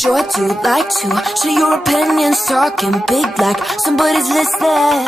sure do like to share your opinions, talking big like somebody's listening.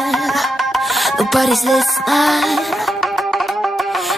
Nobody's listening.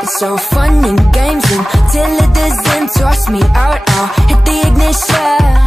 It's all fun and games until it doesn't toss me out. I'll hit the ignition.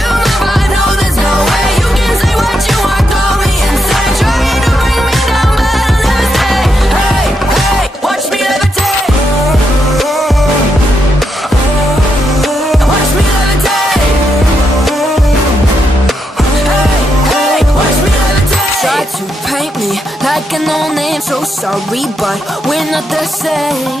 Like a no-name, so sorry, but we're not the same.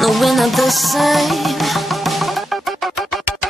No, we're not the same.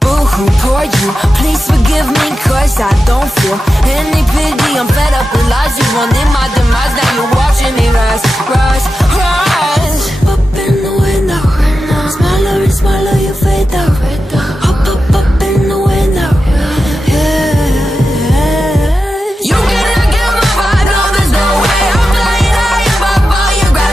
Boo-hoo, poor you, please forgive me, cause I don't feel any pity. I'm fed up with lies, you wanted my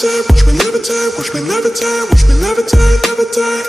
levitate, watch me levitate, watch me levitate, watch me levitate, levitate.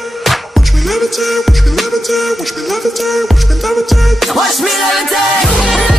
Watch me levitate, watch me levitate, watch me levitate, watch me levitate. Watch me levitate.